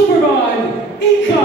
Superbod Inka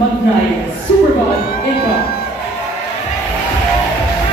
Superbod Inka.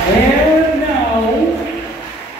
And now,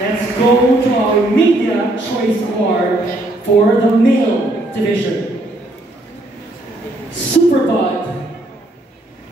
let's go to our Media Choice Award for the male division. Superbod,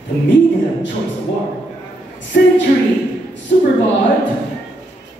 the Media Choice Award. Century Superbod,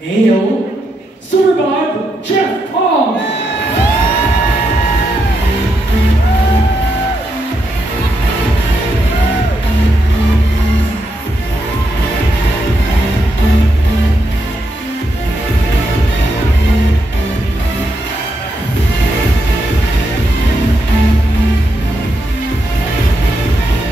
Male, Superbod,